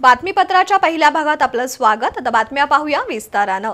बातमीपत्राच्या पहिल्या भागात आपलं स्वागत. आता बातम्या पाहूया विस्तारानं.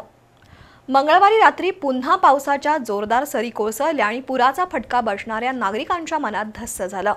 मंगळवारी रात्री पुन्हा पावसाच्या जोरदार सरी कोसळल्या आणि पुराचा फटका बसणाऱ्या नागरिकांच्या मनात धस्स झालं.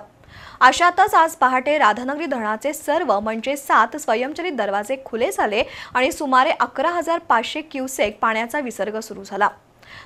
अशातच आज पहाटे राधानगरी धरणाचे सर्व म्हणजे सात स्वयंचलित दरवाजे खुले झाले आणि सुमारे अकरा हजार पाचशे क्युसेक पाण्याचा विसर्ग सुरू झाला.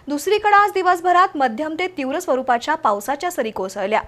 दुसरीकडे आज दिवसभरात मध्यम ते तीव्र स्वरूपाच्या पावसाच्या सरी कोसळल्या.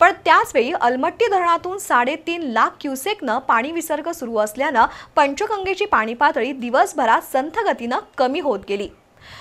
पण त्याचवेळी अलमट्टी धरणातून साडेतीन लाख क्युसेकनं पाणी विसर्ग सुरू असल्यानं पंचगंगेची पाणी पातळी दिवसभरात संथ गतीनं कमी होत गेली.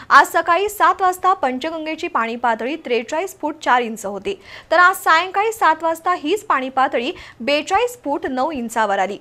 आज सकाळी सात वाजता पंचगंगेची पाणी पातळी त्रेचाळीस फूट चार इंच होती. तर आज सायंकाळी सात वाजता हीच पाणी पातळी बेचाळीस फूट नऊ इंचावर आली.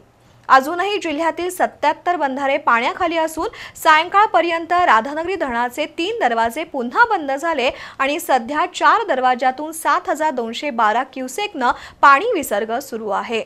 अजूनही जिल्ह्यातील सत्याहत्तर बंधारे पाण्याखाली असून सायंकाळपर्यंत राधानगरी धरणाचे तीन दरवाजे पुन्हा बंद झाले आणि सध्या चार दरवाजातून सात हजार दोनशे बारा क्युसेकनं पाणी विसर्ग सुरू आहे.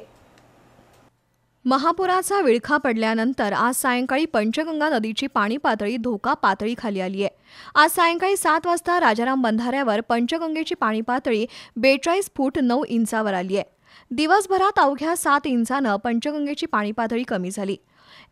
महापुराचा विळखा पडल्यानंतर आज सायंकाळी पंचगंगा नदीची पाणी पातळी धोका पातळीखाली आली आहे. आज सायंकाळी सात वाजता राजाराम बंधाऱ्यावर पंचगंगेची पाणी पातळी बेचाळीस फूट नऊ इंचावर आली आहे. दिवसभरात अवघ्या सात इंचानं पंचगंगेची पाणी पातळी कमी झाली.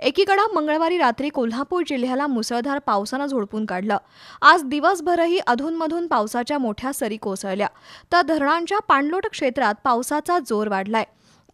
एकीकडं मंगळवारी रात्री कोल्हापूर जिल्ह्याला मुसळधार पावसानं झोडपून काढलं. आज दिवसभरही अधूनमधून पावसाच्या मोठ्या सरी कोसळल्या. तर धरणांच्या पाणलोट क्षेत्रात पावसाचा जोर वाढलाय.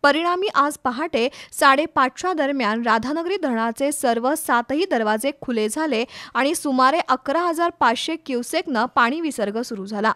परिणामी आज पहाटे साडेपाचच्या दरम्यान राधानगरी धरणाचे सर्व सातही दरवाजे खुले झाले आणि सुमारे अकरा हजार पाचशे क्युसेकनं पाणी विसर्ग सुरू झाला.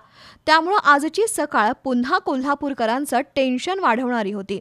त्यामुळं आजची सकाळ पुन्हा कोल्हापूरकरांचं टेन्शन वाढवणारी होती.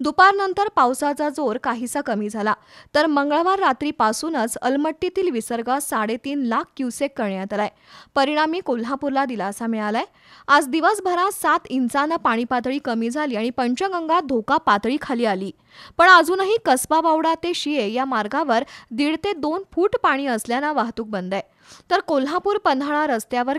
दुपारनंतर पावसाचा जोर काहीसा कमी झाला. तर मंगळवार रात्रीपासूनच अलमट्टीतील विसर्ग साडेतीन लाख क्युसेक करण्यात आलाय. परिणामी कोल्हापूरला दिलासा मिळालाय. आज दिवसभरात सात इंचानं पाणी पातळी कमी झाली आणि पंचगंगा धोका पातळी खाली आली. पण अजूनही कसबा बावडा ते शिये या मार्गावर दीड ते दोन फूट पाणी असल्यानं वाहतूक बंद आहे. तर कोल्हापूर पन्हाळा रस्त्यावर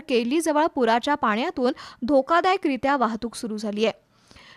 केलीजवळ पुराच्या पाण्यातून धोकादायकरित्या वाहतूक सुरू झाली आहे.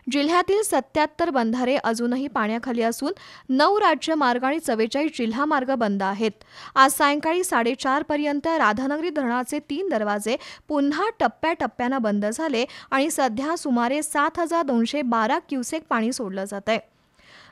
जिल्ह्यातील सत्याहत्तर बंधारे अजूनही पाण्याखाली असून नऊ राज्य मार्ग आणि चव्वेचाळीस जिल्हा मार्ग बंद आहेत. आज सायंकाळी साडेचार पर्यंत राधानगरी धरणाचे तीन दरवाजे पुन्हा टप्प्याटप्प्यानं बंद झाले आणि सध्या सुमारे सात हजार दोनशे बारा क्युसेक पाणी सोडलं जात आहे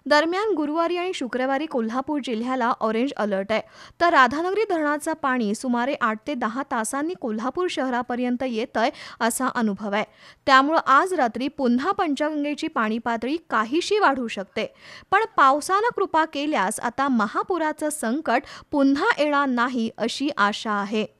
दरम्यान गुरुवारी आणि शुक्रवारी कोल्हापूर जिल्ह्याला ऑरेंज अलर्ट आहे. तर राधानगरी धरणाचं पाणी सुमारे आठ ते दहा तासांनी कोल्हापूर शहरापर्यंत येत आहे असा अनुभव आहे. त्यामुळं आज रात्री पुन्हा पंचगंगेची पाणी पातळी काहीशी वाढू शकते. पण पावसानं कृपा केल्यास आता महापुराचं संकट पुन्हा येणार नाही अशी आशा आहे.